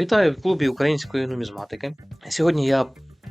Вітаю в клубі української нумізматики. Сьогодні я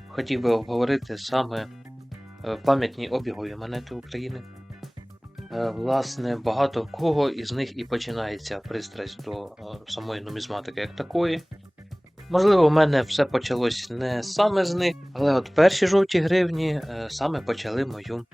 хотів би обговорити саме е, пам'ятні обігові монети України. Е, Власне, багато в кого із них і починається пристрасть до е, самої нумізматики як такої. Можливо, у мене все почалось не саме з них, але от перші жовті гривні саме почали мою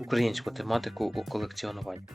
українську тематику у колекціонуванні,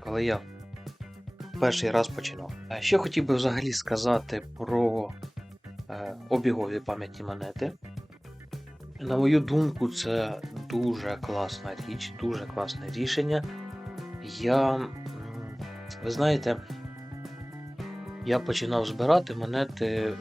коли я перший раз починав. Що хотів би взагалі сказати про е, обігові пам'ятні монети. На мою думку, це дуже класна річ, дуже класне рішення. Я, ви знаєте, я починав збирати монети е,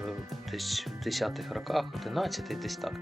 десь в 10-х роках, 11 десь так.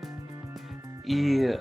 І, е,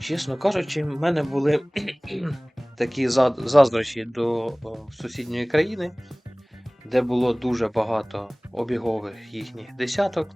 чесно кажучи, в мене були такі заздрощі до сусідньої країни, де було дуже багато обігових їхніх десяток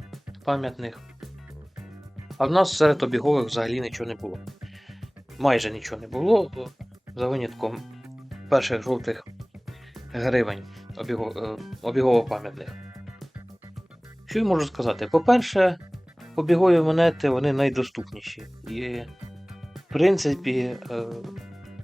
пам'ятних. А в нас серед обігових взагалі нічого не було. Майже нічого не було, за винятком перших жовтих гривень обіго, е, обігово-пам'ятних. Що я можу сказати? По-перше, обігові монети вони найдоступніші. І, в принципі, е,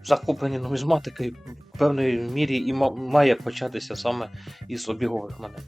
захоплення нумізматикою в певної мірі і має початися саме із обігових монет.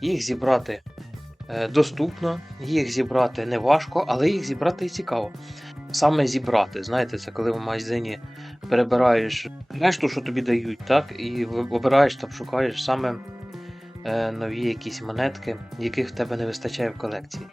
Їх зібрати е, доступно, їх зібрати не важко, але їх зібрати і цікаво. Саме зібрати, знаєте, це коли в магазині перебираєш решту, що тобі дають, так, і обираєш там, шукаєш саме е, нові якісь монетки, яких в тебе не вистачає в колекції.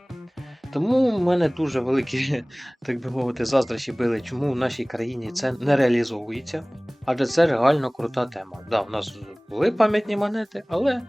Тому в мене дуже великі, так би мовити, заздрощі били, чому в нашій країні це не реалізовується. Адже це реально крута тема. Да, в нас були пам'ятні монети, але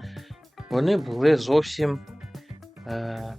вони були зовсім е,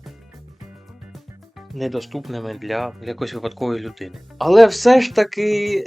недоступними для якоїсь випадкової людини. Але все ж таки,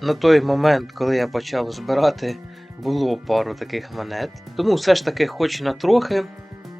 на той момент, коли я почав збирати, було пару таких монет. Тому все ж таки, хоч на трохи,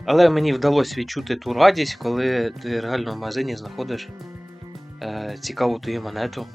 але мені вдалося відчути ту радість, коли ти реально в магазині знаходиш е, цікаву тобі монету.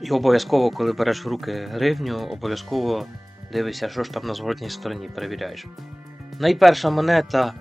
І обов'язково, коли береш в руки гривню, обов'язково дивишся, що ж там на зворотній стороні, перевіряєш. Найперша монета,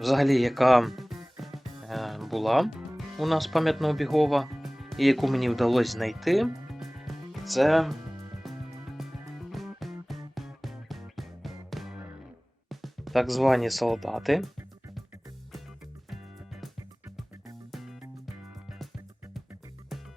взагалі, яка е, була у нас пам'ятно-обігова, і яку мені вдалося знайти, це. Так звані солдати.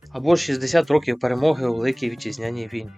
Або ж 60 років перемоги у Великій Вітчизняній війні.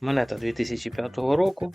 Монета 2005 року.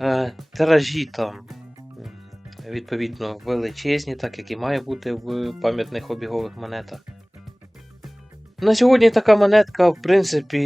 Е, Тиражі там, відповідно, величезні, так як і має бути в пам'ятних обігових монетах. На сьогодні така монетка, в принципі,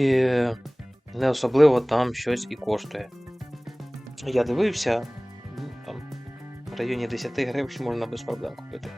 не особливо там щось і коштує. Я дивився, ну, там в районі 10 гривень можна без проблем купити.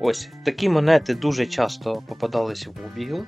Ось, такі монети дуже часто попадались в обігу.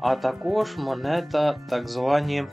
А також монета так звані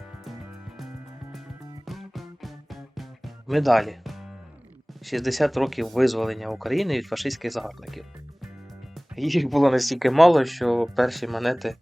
медалі. 60 років визволення України від фашистських загарбників. Їх було настільки мало, що перші монети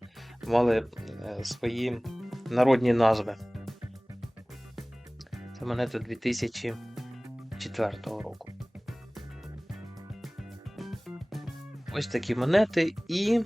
мали е, свої народні назви. Це монета 2004 року. Ось такі монети і.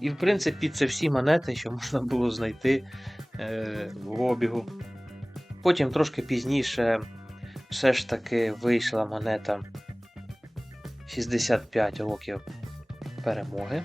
І, в принципі, це всі монети, що можна було знайти е, в обігу. Потім трошки пізніше все ж таки вийшла монета 65 років перемоги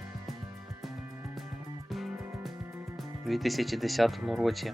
у 2010 році.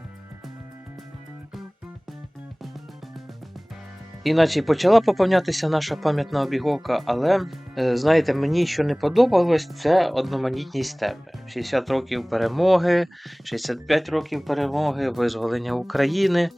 Іначе почала поповнятися наша пам'ятна обіговка, але е, знаєте, мені що не подобалось, це одноманітність теми. 60 років перемоги, 65 років перемоги, визволення України,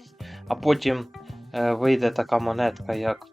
а потім е, вийде така монетка, як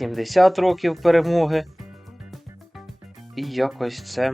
70 років перемоги. І якось це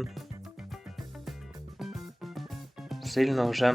сильно вже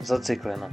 зациклено.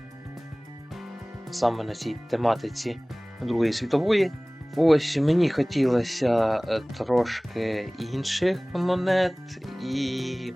Саме на цій тематиці Другої світової Ось мені хотілося е, трошки інших монет, і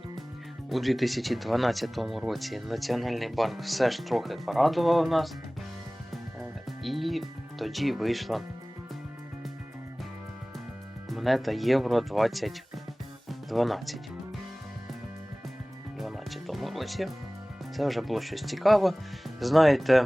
у 2012 році Національний банк все ж трохи порадував нас. Е, І тоді вийшла монета Євро 2012. У 2012 році. Це вже було щось цікаве. Знаєте,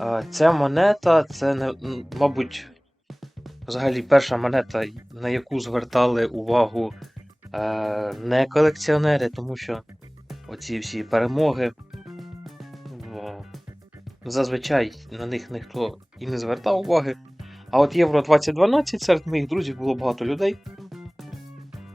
е, ця монета це, мабуть, взагалі перша монета, на яку звертали увагу е, не колекціонери, тому що оці всі перемоги. е, Зазвичай на них ніхто і не звертав уваги. А от Євро 2012 серед моїх друзів було багато людей.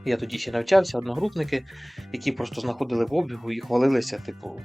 Я тоді ще навчався, одногрупники, які просто знаходили в обігу і хвалилися, типу,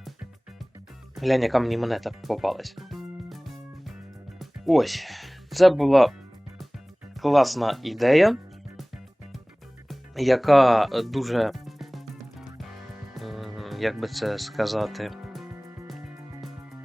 глянь, яка мені монета попалась. Ось, це була класна ідея, яка дуже, як би це сказати,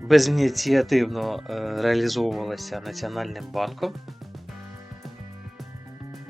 безініціативно е, реалізовувалася Національним банком.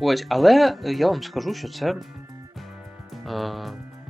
Ось, але я вам скажу, що це е,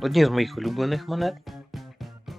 одні з моїх улюблених монет,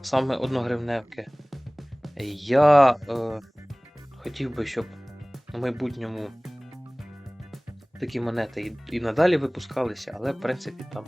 саме одногривневки. Я е, хотів би, щоб в майбутньому такі монети і, і надалі випускалися, але в принципі там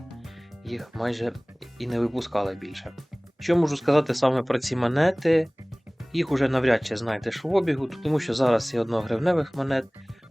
їх майже і не випускали більше. Що можу сказати саме про ці монети? Їх уже навряд чи знайдеш в обігу, тому що зараз і одногривневих монет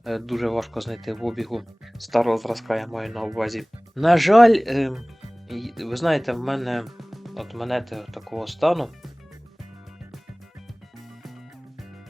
е, дуже важко знайти в обігу старого зразка, я маю на увазі. На жаль, е, ви знаєте, в мене от монети такого стану.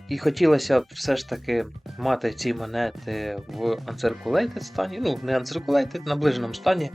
І хотілося б все ж таки мати ці монети в uncirculated стані. Ну, не uncirculated, наближеному стані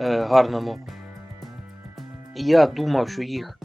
е, гарному. Я думав, що їх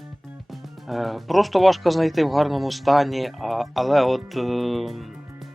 е, просто важко знайти в гарному стані, а, але от е,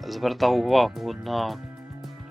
звертав увагу на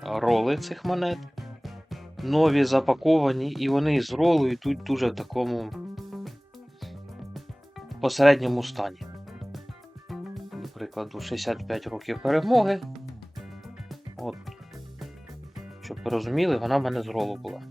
роли цих монет. Нові запаковані, і вони з ролу йдуть дуже в такому посередньому стані. До прикладу, 65 років перемоги. От. Щоб ви розуміли, вона в мене з ролу була.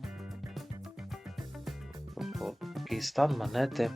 Тобто такий стан монети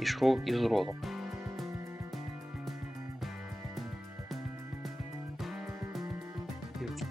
ішов із ролу.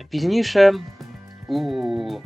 Пізніше у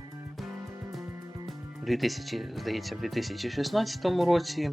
2000, здається, в 2016 році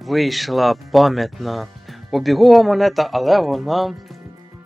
вийшла пам'ятна обігова монета, але вона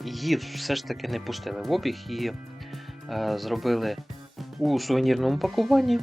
її все ж таки не пустили в обіг, її е, зробили у сувенірному пакуванні.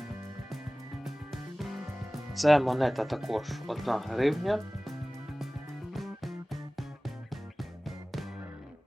Це монета також 1 гривня.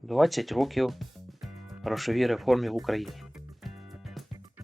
20 років грошовій реформі в Україні.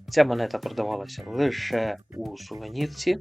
Ця монета продавалася лише у сувенірці.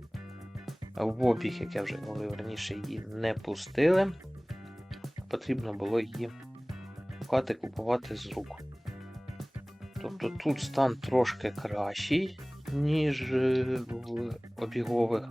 В обіг, як я вже говорив раніше, її не пустили. Потрібно було її шукати, купувати з рук. Тобто тут стан трошки кращий, ніж е, в обігових.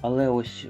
Але ось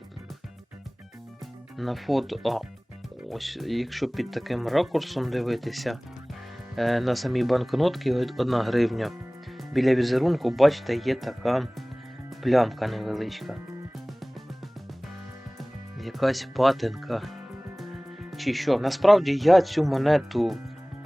на фото. А, ось, якщо під таким ракурсом дивитися, е, на самій банкнотці 1 гривня. Біля візерунку, бачите, є така плямка невеличка. Якась патинка. Чи що? Насправді я цю монету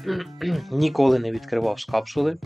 ніколи не відкривав з капсули.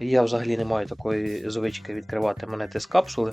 Я взагалі не маю такої звички відкривати монети з капсули.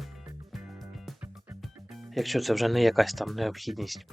Якщо це вже не якась там необхідність.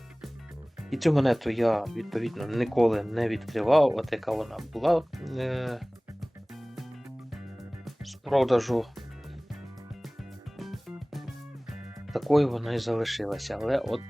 І цю монету я, відповідно, ніколи не відкривав, от яка вона була е- з продажу. Такою вона і залишилася. Але от,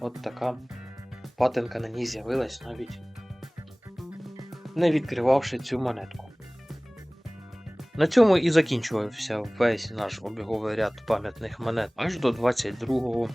от така патинка на ній з'явилась навіть не відкривавши цю монетку. На цьому і закінчувався весь наш обіговий ряд пам'ятних монет аж до 22-го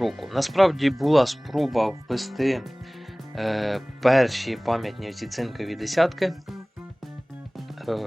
року. Насправді була спроба ввести е, перші пам'ятні ці цинкові десятки. Е,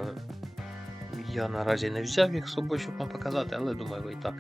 я наразі не взяв їх з собою, щоб вам показати, але думаю, ви і так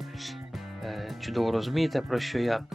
е, чудово розумієте, про що я.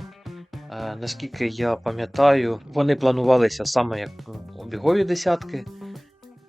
Е, Наскільки я пам'ятаю, вони планувалися саме як обігові десятки,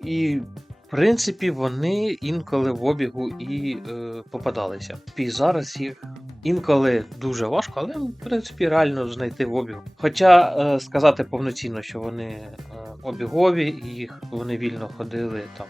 і принципі вони інколи в обігу і е, попадалися. І зараз їх інколи дуже важко, але в принципі реально знайти в обігу. Хоча е, сказати повноцінно, що вони е, обігові і їх вони вільно ходили там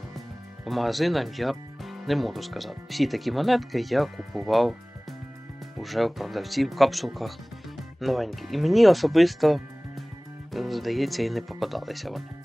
по магазинам, я не можу сказати. Всі такі монетки я купував уже в продавців в капсулках новенькі. І мені особисто, е, здається, і не попадалися вони.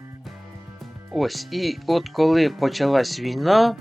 Ось, і от коли почалась війна,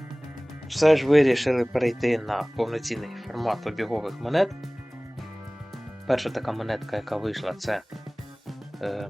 все ж вирішили перейти на повноцінний формат обігових монет. Перша така монетка, яка вийшла, це е,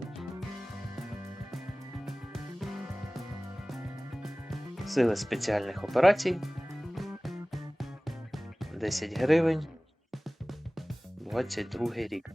Сили спеціальних операцій. 10 гривень. 22 рік.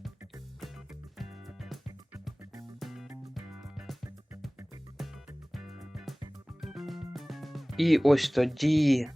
І ось тоді,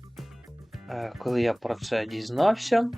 е, коли я про це дізнався,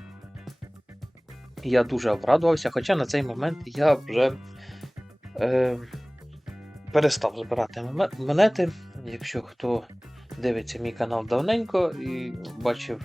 я дуже обрадувався, хоча на цей момент я вже е, перестав збирати монети. Якщо хто дивиться мій канал давненько і бачив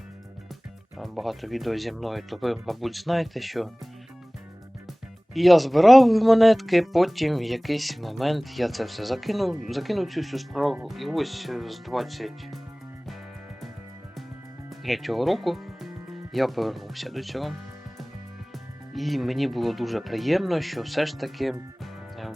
е, багато відео зі мною, то ви, мабуть, знаєте, що я збирав монетки, потім в якийсь момент я це все закинув, закинув цю всю справу, і ось е, з 23-го року я повернувся до цього. І мені було дуже приємно, що все ж таки е,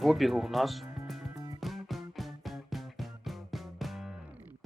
в обігу у нас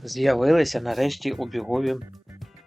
з'явилися нарешті обігові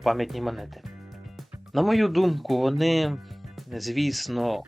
пам'ятні монети. На мою думку, вони, звісно,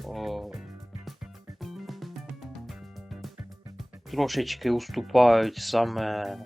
трошечки уступають саме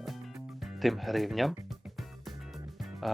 тим гривням.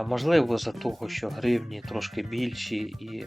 Можливо, за того, що гривні трошки більші і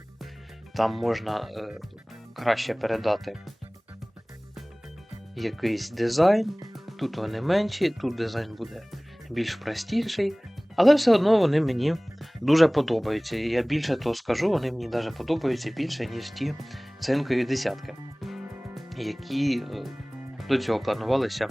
там можна е, краще передати якийсь дизайн. Тут вони менші, тут дизайн буде більш простіший, але все одно вони мені дуже подобаються. І я більше того скажу, вони мені навіть подобаються більше, ніж ті цинкові десятки, які е, до цього планувалися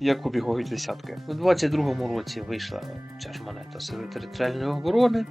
як обігові десятки. У 22-му році вийшла ця ж монета Сили територіальної оборони.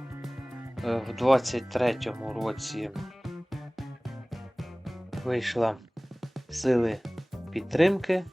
Е, В 23-му році вийшла Сили підтримки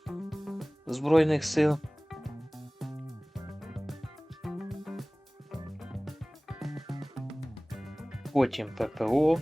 Збройних сил. Потім ППО.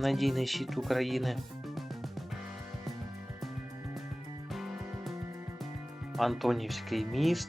Надійний щит України. Антонівський міст.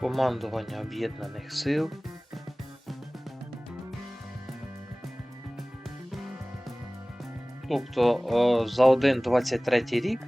Командування Об'єднаних Сил. Тобто за один 23 рік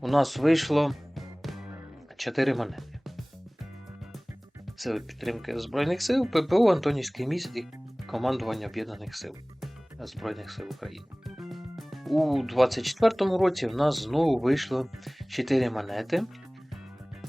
у нас вийшло 4 монети. Сили підтримки Збройних сил, ППО, Антонівський міст командування Об'єднаних сил Збройних сил України. У 24-му році в нас знову вийшло 4 монети.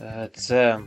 Е, Це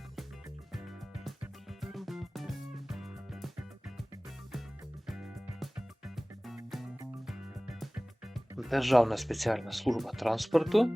Державна спеціальна служба транспорту.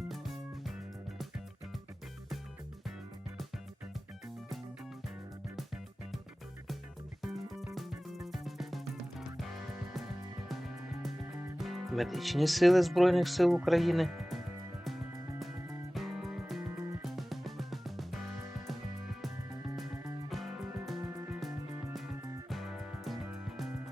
Медичні сили Збройних сил України.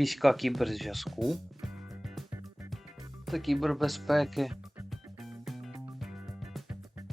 Війська кіберзв'язку та кібербезпеки.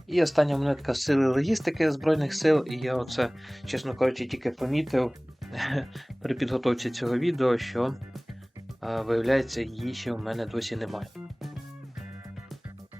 І остання монетка сили логістики Збройних сил, і я оце, чесно кажучи, тільки помітив при підготовці цього відео, що е, виявляється, її ще в мене досі немає.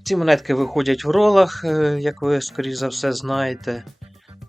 Ці монетки виходять в ролах, е, як ви, скоріш за все, знаєте.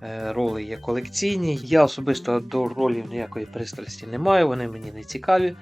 Е, роли є колекційні. Я особисто до ролів ніякої пристрасті не маю, вони мені не цікаві.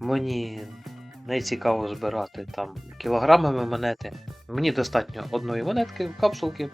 Мені не цікаво збирати там кілограмами монети. Мені достатньо одної монетки, капсулки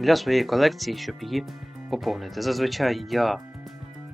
для своєї колекції, щоб її поповнити. Зазвичай я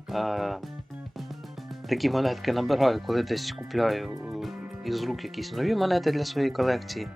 е, такі монетки набираю, коли десь купляю е, із рук якісь нові монети для своєї колекції.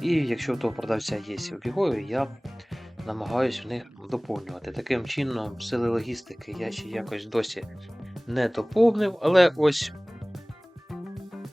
І якщо в того продавця є обігові, я намагаюсь в них доповнювати. Таким чином, сили логістики я ще якось досі не доповнив, але ось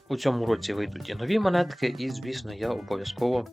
у цьому році вийдуть і нові монетки, і, звісно, я обов'язково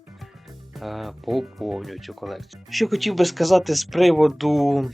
е, поповню цю колекцію. Що хотів би сказати з приводу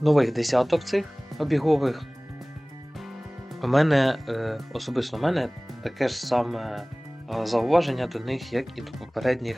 нових десяток цих обігових. У мене, е, особисто у мене, таке ж саме е, зауваження до них, як і до попередніх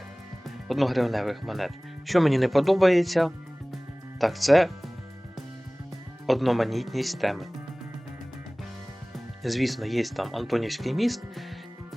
одногривневих монет. Що мені не подобається, так це одноманітність теми. Звісно, є там Антонівський міст,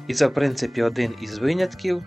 і це, в принципі, один із винятків,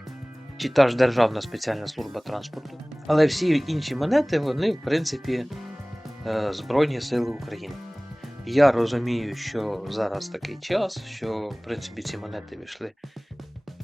чи та ж Державна спеціальна служба транспорту. Але всі інші монети, вони, в принципі, е, Збройні Сили України. Я розумію, що зараз такий час, що в принципі ці монети війшли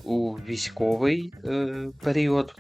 у військовий е, період.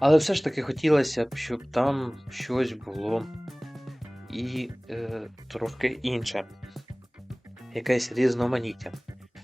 Але все ж таки хотілося б, щоб там щось було і е, трохи інше. Якесь різноманіття.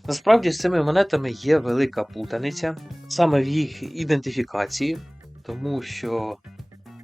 Насправді з цими монетами є велика путаниця саме в їх ідентифікації, тому що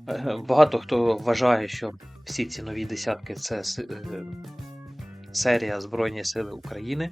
е, багато хто вважає, що всі ці нові десятки це е, серія Збройні Сили України.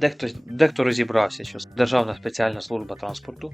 Дехто, дехто розібрався, що Державна спеціальна служба транспорту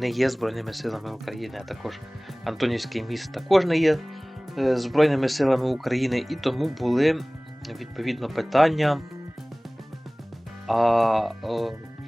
не є Збройними силами України, а також Антонівський міст також не є е, Збройними силами України, і тому були відповідно питання. А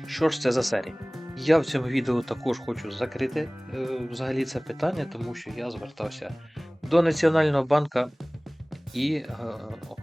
що ж це за серія? Я в цьому відео також хочу закрити е, взагалі це питання, тому що я звертався до Національного банка і, е,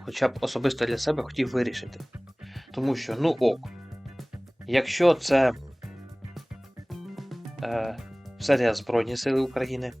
хоча б особисто для себе хотів вирішити. Тому що, ну ок, якщо це серія Збройні Сили України,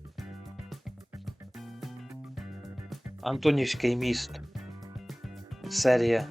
Антонівський міст, серія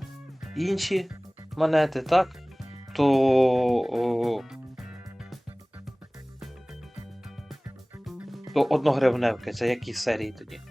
інші монети, так, то о, то одногривневки, це які серії тоді?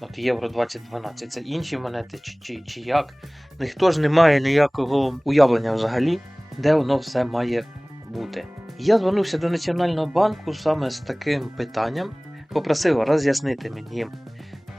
От Євро 2012, це інші монети, чи, чи, чи як. Ніхто ж не має ніякого уявлення взагалі, де воно все має бути. Я звернувся до Національного банку саме з таким питанням, попросив роз'яснити мені,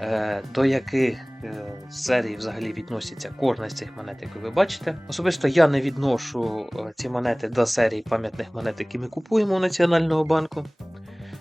е, до яких е, серій взагалі відноситься кожна з цих монет, яку ви бачите. Особисто я не відношу е, ці монети до серії пам'ятних монет, які ми купуємо у Національного банку.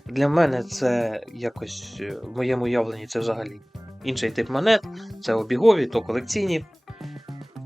Для мене це якось в моєму уявленні це взагалі інший тип монет, це обігові, то колекційні.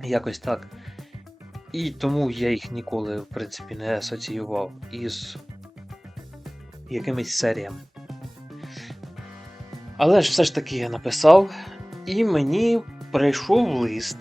Якось так. І тому я їх ніколи, в принципі, не асоціював із якимись серіями. Але ж все ж таки я написав, і мені прийшов лист,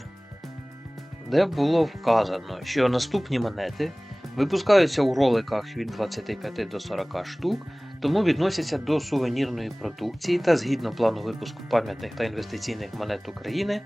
де було вказано, що наступні монети випускаються у роликах від 25 до 40 штук, тому відносяться до сувенірної продукції та згідно плану випуску пам'ятних та інвестиційних монет України,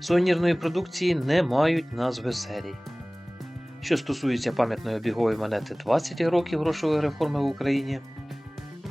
сувенірної продукції не мають назви серій. Що стосується пам'ятної обігової монети 20 років грошової реформи в Україні,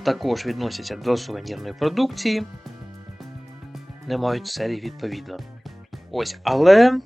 також відносяться до сувенірної продукції, не мають серій відповідно. Ось, але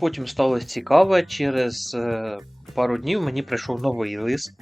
потім сталося цікаве, через е, пару днів мені прийшов новий лист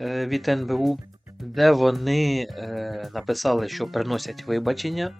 е, від НБУ, де вони е, написали, що приносять вибачення,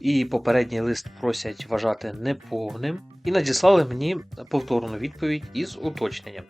і попередній лист просять вважати неповним, і надіслали мені повторну відповідь із уточненням,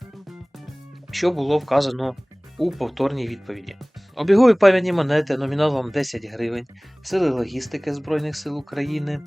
що було вказано у повторній відповіді. Обігові пам'ятні монети номіналом 10 гривень, сили логістики Збройних сил України,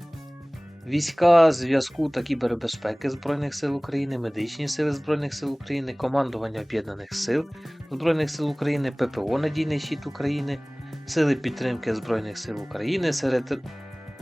війська зв'язку та кібербезпеки Збройних сил України, медичні сили Збройних сил України, командування Об'єднаних сил Збройних сил України, ППО Надійний щит України, сили підтримки Збройних сил України, серед...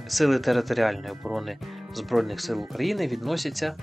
сили територіальної оборони Збройних сил України відносяться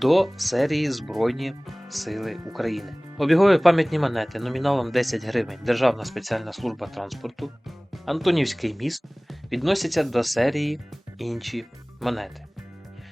до серії Збройні Сили України. Обігові пам'ятні монети номіналом 10 гривень Державна спеціальна служба транспорту, Антонівський міст відносяться до серії інші монети.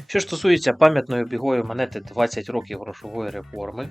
Що стосується пам'ятної обігової монети 20 років грошової реформи,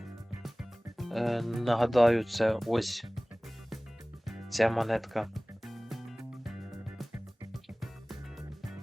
е, нагадаю, це ось ця монетка.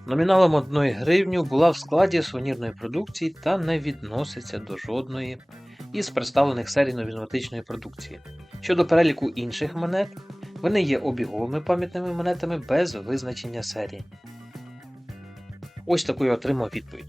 Номіналом 1 гривню була в складі сувенірної продукції та не відноситься до жодної із представлених серій нумізматичної продукції. Щодо переліку інших монет, вони є обіговими пам'ятними монетами без визначення серії. Ось таку я отримав відповідь.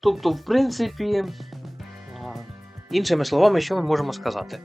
Тобто, в принципі, іншими словами, що ми можемо сказати?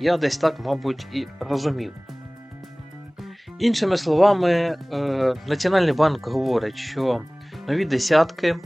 Я десь так, мабуть, і розумів. Іншими словами, е, Національний банк говорить, що нові десятки,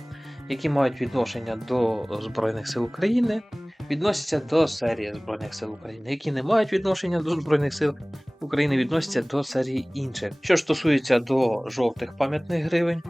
які мають відношення до Збройних сил України, відносяться до серії Збройних сил України, які не мають відношення до Збройних сил України, відносяться до серії інших. Що ж стосується до жовтих пам'ятних гривень,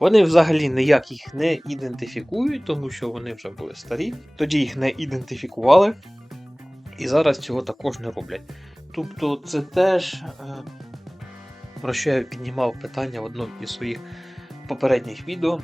вони взагалі ніяк їх не ідентифікують, тому що вони вже були старі, тоді їх не ідентифікували, і зараз цього також не роблять. Тобто, це теж. Про що я піднімав питання в одному із своїх попередніх відео.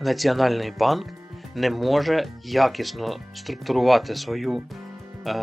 Національний банк не може якісно структурувати свою е,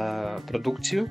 продукцію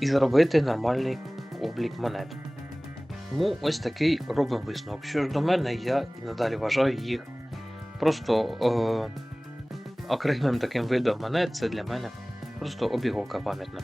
і зробити нормальний облік монет. Тому ось такий робимо висновок. Що ж до мене, я і надалі вважаю їх просто е, окремим таким видом монет, це для мене просто обіговка пам'ятна.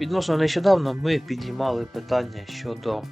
Відносно нещодавно ми підіймали питання щодо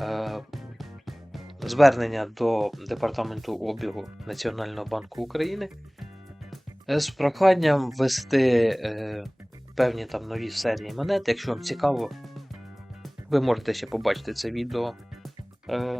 е, звернення до Департаменту обігу Національного банку України е, з проханням ввести е, певні там нові серії монет. Якщо вам цікаво, ви можете ще побачити це відео е,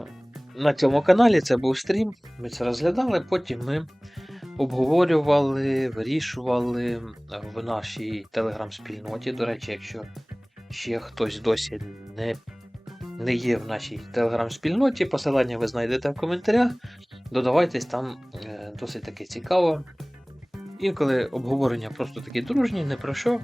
на цьому каналі. Це був стрім. Ми це розглядали, потім ми обговорювали, вирішували в нашій телеграм-спільноті. До речі, якщо ще хтось досі не, не є в нашій телеграм-спільноті, посилання ви знайдете в коментарях. Додавайтесь там е, досить таки цікаво. Інколи обговорення просто такі дружні, не про що.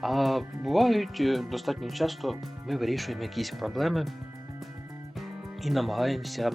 А бувають е, достатньо часто ми вирішуємо якісь проблеми і намагаємося.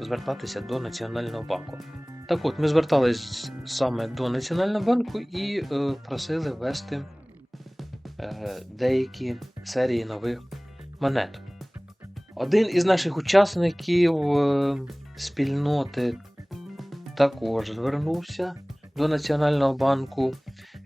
Звертатися до Національного банку. Так от, ми звертались саме до Національного банку і е, просили ввести е, деякі серії нових монет. Один із наших учасників е, спільноти також звернувся до Національного банку.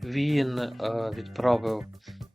Він е, відправив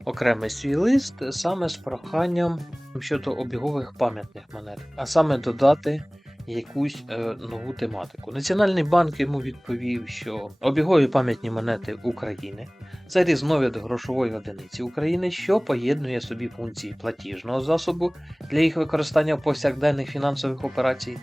окремий свій лист саме з проханням щодо обігових пам'ятних монет, а саме додати якусь е, нову тематику. Національний банк йому відповів, що обігові пам'ятні монети України це різновид грошової одиниці України, що поєднує собі функції платіжного засобу для їх використання в повсякденних фінансових операцій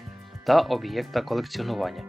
та об'єкта колекціонування.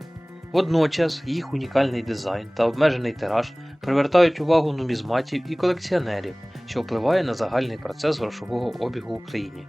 Водночас їх унікальний дизайн та обмежений тираж привертають увагу нумізматів і колекціонерів, що впливає на загальний процес грошового обігу в Україні.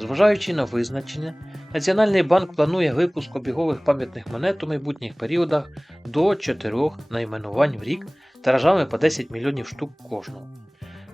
Зважаючи на визначення, Національний банк планує випуск обігових пам'ятних монет у майбутніх періодах до 4 найменувань в рік тиражами по 10 мільйонів штук кожного.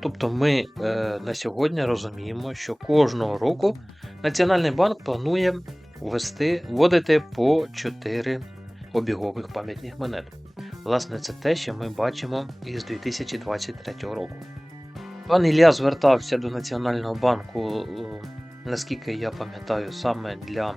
Тобто ми е, на сьогодні розуміємо, що кожного року Національний банк планує ввести, вводити по 4 обігових пам'ятних монет. Власне, це те, що ми бачимо із 2023 року. Пан Ілля звертався до Національного банку. Наскільки я пам'ятаю, саме для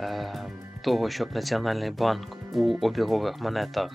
е, того, щоб Національний банк у обігових монетах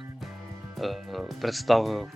е, представив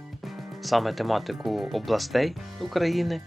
саме тематику областей України.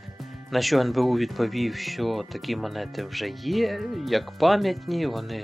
На що НБУ відповів, що такі монети вже є, як пам'ятні, вони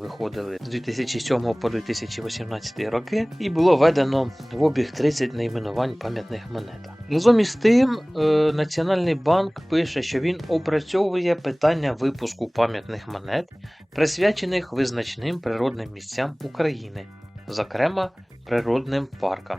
виходили з 2007 по 2018 роки, і було введено в обіг 30 найменувань пам'ятних монет. Разом із тим, е, Національний банк пише, що він опрацьовує питання випуску пам'ятних монет, присвячених визначним природним місцям України, зокрема природним паркам.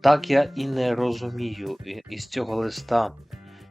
Так я і не розумію із цього листа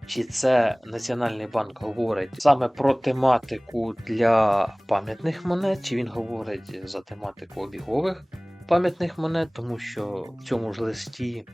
чи це Національний банк говорить саме про тематику для пам'ятних монет, чи він говорить за тематику обігових пам'ятних монет, тому що в цьому ж листі,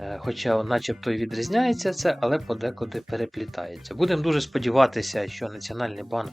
е, хоча начебто і відрізняється це, але подекуди переплітається. Будемо дуже сподіватися, що Національний банк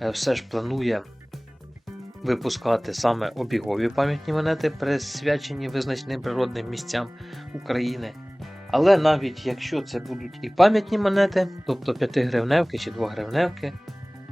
е, все ж планує випускати саме обігові пам'ятні монети, присвячені визначеним природним місцям України. Але навіть якщо це будуть і пам'ятні монети, тобто 5 гривневки чи 2 гривневки,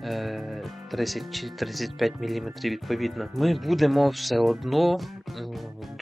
е, 30 чи 35 мм відповідно, ми будемо все одно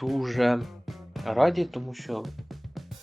дуже раді, тому що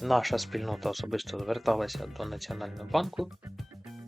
наша спільнота особисто зверталася до Національного банку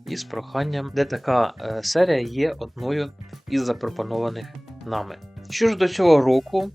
із проханням, де така е, серія є одною із запропонованих нами. Що ж до цього року,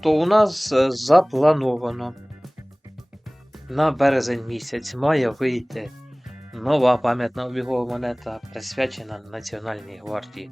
то у нас е, заплановано на березень місяць має вийти нова пам'ятна обігова монета, присвячена Національній гвардії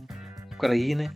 України.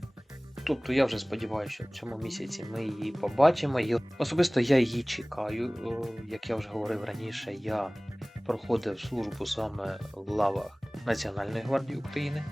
Тобто я вже сподіваюся, що в цьому місяці ми її побачимо. І особисто я її чекаю. Як я вже говорив раніше, я проходив службу саме в лавах Національної гвардії України.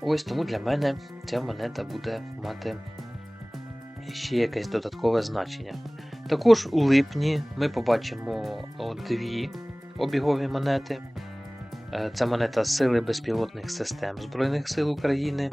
Ось тому для мене ця монета буде мати ще якесь додаткове значення. Також у липні ми побачимо дві обігові монети. Е, Це монета Сили безпілотних систем Збройних сил України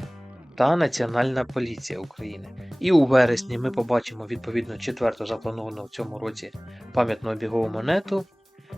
та Національна поліція України. І у вересні ми побачимо відповідно четверту заплановану в цьому році пам'ятну обігову монету,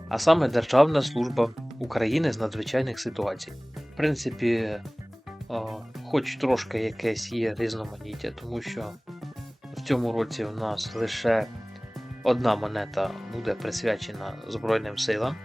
а саме Державна служба України з надзвичайних ситуацій. В принципі, хоч трошки якесь є різноманіття, тому що в цьому році в нас лише одна монета буде присвячена Збройним силам.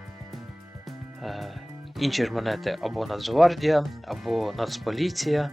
Е, Інші ж монети або Нацгвардія, або Нацполіція,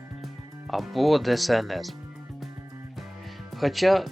або ДСНС. Хоча,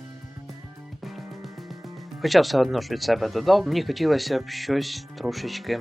хоча все одно ж від себе додав, мені хотілося б щось трошечки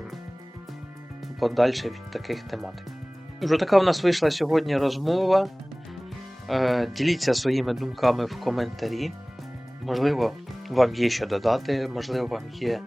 подальше від таких тематик. Вже така в нас вийшла сьогодні розмова. Е, Діліться своїми думками в коментарі. Можливо, вам є що додати, можливо, вам є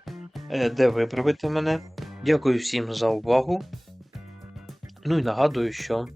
е, де виправити мене. Дякую всім за увагу. Ну і нагадую, що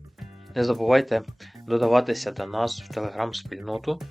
не забувайте додаватися до нас в телеграм-спільноту.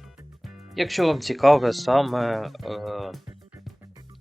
Якщо вам цікаве саме е,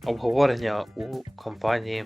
обговорення у компанії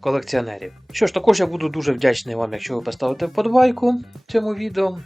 колекціонерів. Що ж, також я буду дуже вдячний вам, якщо ви поставите вподобайку цьому відео.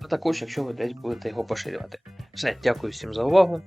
А також, якщо ви десь будете його поширювати. Все, дякую всім за увагу.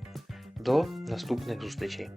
До наступних зустрічей.